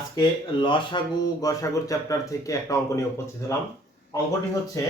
আজকে লসাগু গসাগুর চ্যাপ্টার থেকে একটা অঙ্ক নিয়ে উপস্থিত হলাম। অঙ্কটি হচ্ছে,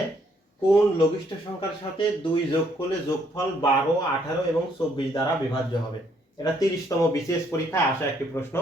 কোন লঘিষ্ঠ সংখ্যার সাথে দুই যোগ করলে যোগফল বারো, আঠারো এবং চব্বিশ দ্বারা বিভাজ্য হবে? এটা তিরিশতম বিসিএস পরীক্ষায় আসা একটি প্রশ্ন।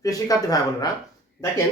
প্রিয় শিক্ষার্থী ভাই বোনেরা দেখেন,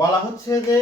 বলা হচ্ছে যে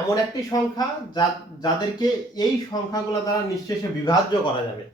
এমন একটি সংখ্যা যা, যাদেরকে এই সংখ্যাগুলো দ্বারা নিঃশেষে বিভাজ্য করা যাবে,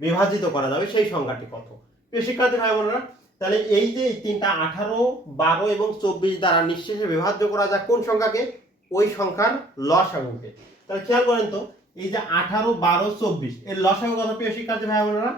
বিভাজিত করা যাবে, সেই সংখ্যাটি কত? প্রিয় শিক্ষার্থী ভাই বোনেরা তাহলে এই যে তিনটা আঠারো, বারো এবং চব্বিশ দ্বারা নিঃশেষে বিভাজ্য করা যায় কোন সংখ্যাকে? ওই সংখ্যার লসাগুকে। তাহলে খেয়াল করেন তো, এই যে আঠারো, বারো, চব্বিশ, এর লসাগু কত প্রিয় শিক্ষার্থী ভাই বোনেরা?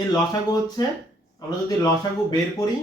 এর লসাগু হচ্ছে, আমরা যদি লসাগু বের করি,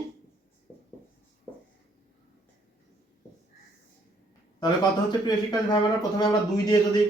তাহলে কত হচ্ছে প্রিয় শিক্ষার্থী ভাই বোনেরা? প্রথমে আমরা দুই দিয়ে যদি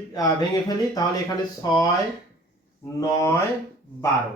ভেঙে ফেলি, তাহলে এখানে ছয়, নয়, বারো।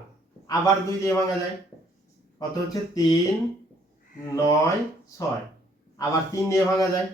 আবার দুই দিয়ে ভাঙা যায়। কত হচ্ছে? তিন, নয়, ছয়। আবার তিন দিয়ে ভাঙা যায়।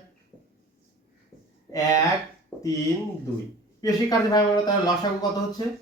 এক, তিন, দুই। প্রিয় শিক্ষার্থী ভাই বোনেরা তাহলে লসাগু কত হচ্ছে?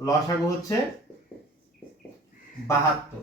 লসাগু হচ্ছে বাহাত্তর।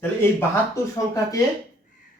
তাহলে এই বাহাত্তর সংখ্যাকে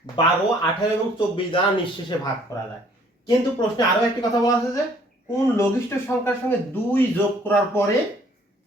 বারো, আঠারো এবং চব্বিশ দ্বারা নিঃশেষে ভাগ করা যায়। কিন্তু প্রশ্নে আরও একটি কথা বলা আছে যে, কোন লঘিষ্ঠ সংখ্যার সঙ্গে দুই যোগ করার পরে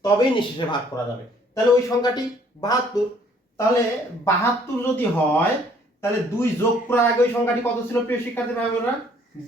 তবেই নিঃশেষে ভাগ করা যাবে। তাহলে ওই সংখ্যাটি বাহাত্তর। তাহলে বাহাত্তর যদি হয়, তাহলে দুই যোগ করার আগে ওই সংখ্যাটি কত ছিল প্রিয় শিক্ষার্থী ভাই বোনেরা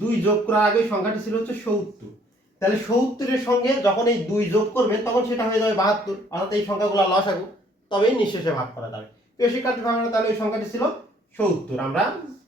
দুই যোগ করার আগে ওই সংখ্যাটি ছিল হচ্ছে সত্তর। তাহলে সত্তরের সঙ্গে যখন এই দুই যোগ করবে তখন সেটা হয়ে যাবে বাহাত্তর। অর্থাৎ এই সংখ্যাগুলো লস লসাগু। তবেই নিঃশেষে ভাগ করা যাবে। প্রিয় শিক্ষার্থী ভাই তাহলে ওই সংখ্যাটি ছিল সত্তর। আমরা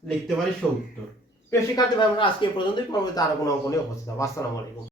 লিখতে পারি সত্তর। প্রিয় শিক্ষার্থী ভাই আজকে এই পর্যন্তই। পরবর্তীতে আরও কোনো অঙ্ক নিয়ে উপস্থিত হব। আসসালামু আলাইকুম।